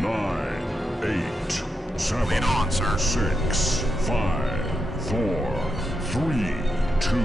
nine, eight, seven, Lead on, sir. six, five, four, three, two,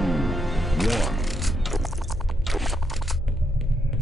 one.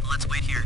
Let's wait here.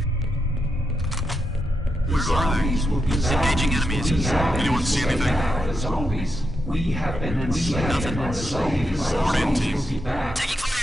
The zombies will be Engaging enemies. Zombies Anyone see anything? The zombies. We have been enslaved. Nothing. enslaved. The Report in, zombies team. will be back. Taking fire.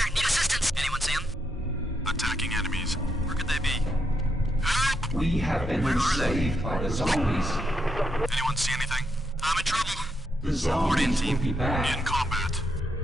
We have been enslaved by the zombies. Anyone see anything? I'm in trouble. The zombies team. will be back. In combat.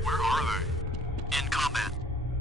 Where are they? In combat.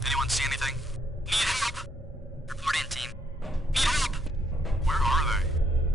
Anyone see anything? Need help. Report in, team. Need help. Where are they?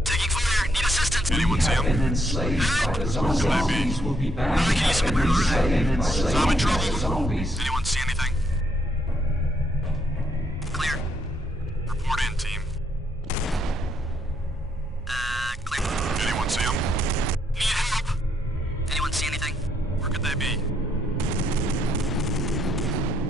Taking fire. Need assistance. Anyone We see them? been enslaved by the zombies. Could they be? Will be back. I can use some We have where been enslaved I'm in trouble. zombies. Anyone see anything?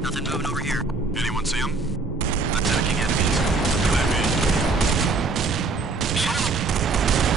Nothing moving over here. Anyone see them? Attacking enemies. Where could they be?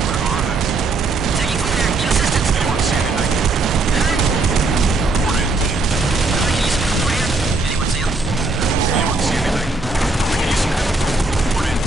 Where are they? Taking fire. Need assistance. Anyone see anything? Report in, team. I can use some help over here. Anyone see him? Anyone see anything? I can use some help. Report in.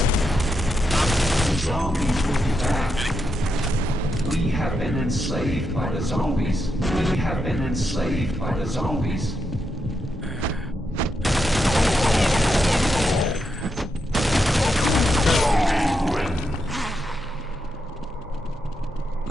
Zombies will be back. Any- We have been enslaved by the zombies. We have been enslaved by the zombies.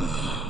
Ugh.